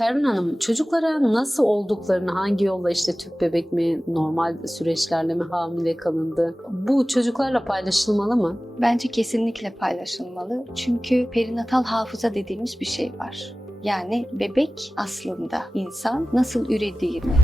Pervin Hanım, çocuklara nasıl olduklarını, hangi yolla işte tüp bebek mi, normal süreçlerle mi hamile kalındı, bu çocuklarla paylaşılmalı mı? Bence kesinlikle paylaşılmalı. Çünkü perinatal hafıza dediğimiz bir şey var. Yani bebek aslında insan nasıl ürediğini,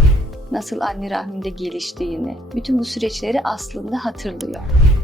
nasıl anne rahminde geliştiğini, bütün bu süreçleri aslında hatırlıyor.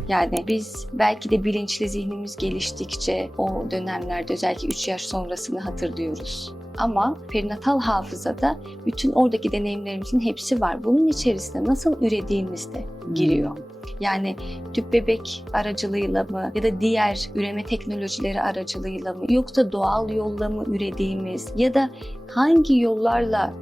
Yani biz belki de bilinçli zihnimiz geliştikçe o dönemlerde özellikle 3 yaş sonrasını hatırlıyoruz. Ama perinatal hafızada bütün oradaki deneyimlerimizin hepsi var. Bunun içerisinde nasıl ürediğimiz de giriyor. Yani tüp bebek aracılığıyla mı ya da diğer üreme teknolojileri aracılığıyla mı yoksa doğal yolla mı ürediğimiz ya da hangi yollarla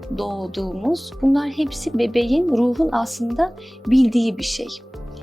doğduğumuz bunlar hepsi bebeğin ruhun aslında bildiği bir şey.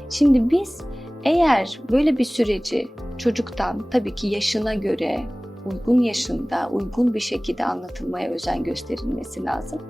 Şimdi biz eğer böyle bir süreci çocuktan tabii ki yaşına göre uygun yaşında uygun bir şekilde anlatılmaya özen gösterilmesi lazım.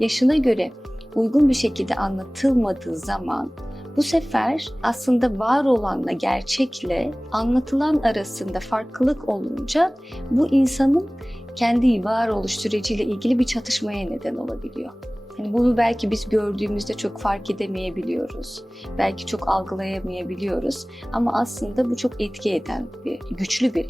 Yaşına göre uygun bir şekilde anlatılmadığı zaman bu sefer aslında var olanla gerçekle anlatılan arasında farklılık olunca bu insanın kendi varoluş süreciyle ilgili bir çatışmaya neden olabiliyor. Yani bunu belki biz gördüğümüzde çok fark edemeyebiliyoruz. Belki çok algılayamayabiliyoruz. Ama aslında bu çok etki eden bir, güçlü bir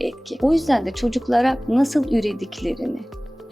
etki. O yüzden de çocuklara nasıl ürediklerini,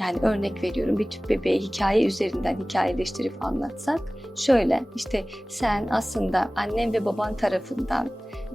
yani örnek veriyorum bir tüp bebeği hikaye üzerinden hikayeleştirip anlatsak şöyle işte sen aslında annem ve baban tarafından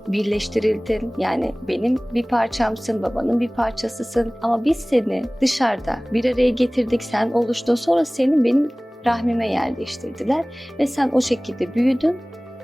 birleştirildin. Yani benim bir parçamsın, babanın bir parçasısın. Ama biz seni dışarıda bir araya getirdik, sen oluştun. Sonra seni benim rahmime yerleştirdiler ve sen o şekilde büyüdün.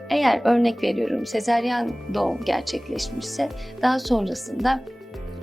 Eğer örnek veriyorum sezaryen doğum gerçekleşmişse daha sonrasında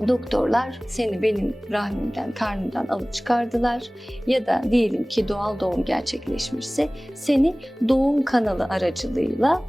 doktorlar seni benim rahmimden, karnımdan alıp çıkardılar ya da diyelim ki doğal doğum gerçekleşmişse seni doğum kanalı aracılığıyla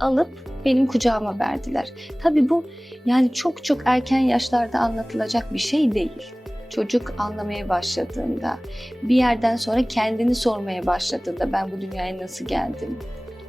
alıp benim kucağıma verdiler. Tabii bu yani çok çok erken yaşlarda anlatılacak bir şey değil. Çocuk anlamaya başladığında, bir yerden sonra kendini sormaya başladığında ben bu dünyaya nasıl geldim,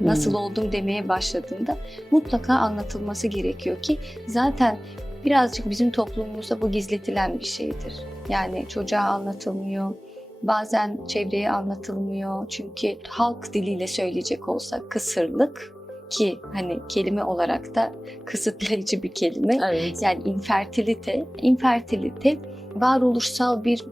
nasıl oldum demeye başladığında mutlaka anlatılması gerekiyor ki zaten birazcık bizim toplumumuzda bu gizletilen bir şeydir. Yani çocuğa anlatılmıyor, bazen çevreye anlatılmıyor. Çünkü halk diliyle söyleyecek olsak kısırlık ki hani kelime olarak da kısıtlayıcı bir kelime. Evet. Yani infertilite, infertilite varoluşsal bir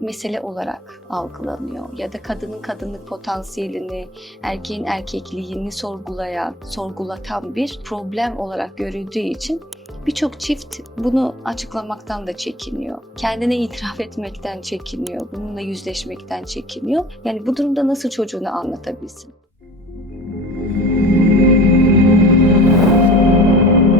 mesele olarak algılanıyor. Ya da kadının kadınlık potansiyelini, erkeğin erkekliğini sorgulayan, sorgulatan bir problem olarak görüldüğü için birçok çift bunu açıklamaktan da çekiniyor. Kendine itiraf etmekten çekiniyor. Bununla yüzleşmekten çekiniyor. Yani bu durumda nasıl çocuğunu anlatabilsin?